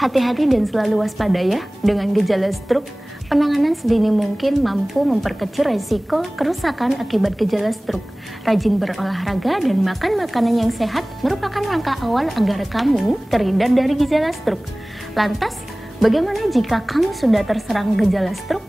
Hati-hati dan selalu waspada ya dengan gejala stroke. Penanganan sedini mungkin mampu memperkecil resiko kerusakan akibat gejala stroke. Rajin berolahraga dan makan makanan yang sehat merupakan langkah awal agar kamu terhindar dari gejala stroke. Lantas, bagaimana jika kamu sudah terserang gejala stroke?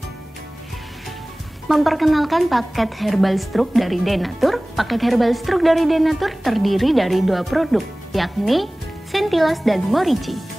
Memperkenalkan paket herbal stroke dari Denatur. Paket herbal stroke dari Denatur terdiri dari dua produk, yakni Sentilas dan Morici.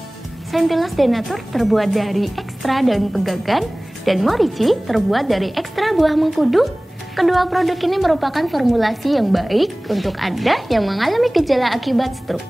Sentilas Denatur terbuat dari ekstra daun pegagan dan Morici terbuat dari ekstra buah mengkudu. Kedua produk ini merupakan formulasi yang baik untuk Anda yang mengalami gejala akibat stroke.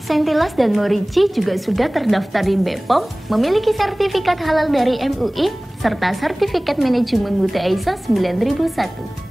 Sentilas dan Morici juga sudah terdaftar di BPOM, memiliki sertifikat halal dari MUI, serta sertifikat manajemen mutu ISO 9001.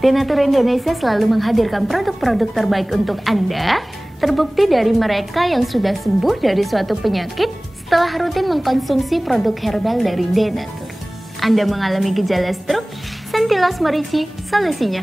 Denatur Indonesia selalu menghadirkan produk-produk terbaik untuk Anda Terbukti dari mereka yang sudah sembuh dari suatu penyakit setelah rutin mengkonsumsi produk herbal dari Denatur. Anda mengalami gejala stroke? Sentilas Merici, solusinya.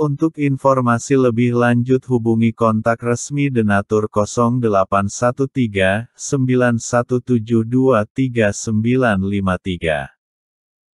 Untuk informasi lebih lanjut hubungi kontak resmi Denatur 0813 9172 3953.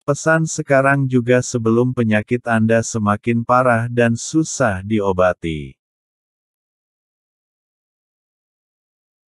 Pesan sekarang juga sebelum penyakit Anda semakin parah dan susah diobati.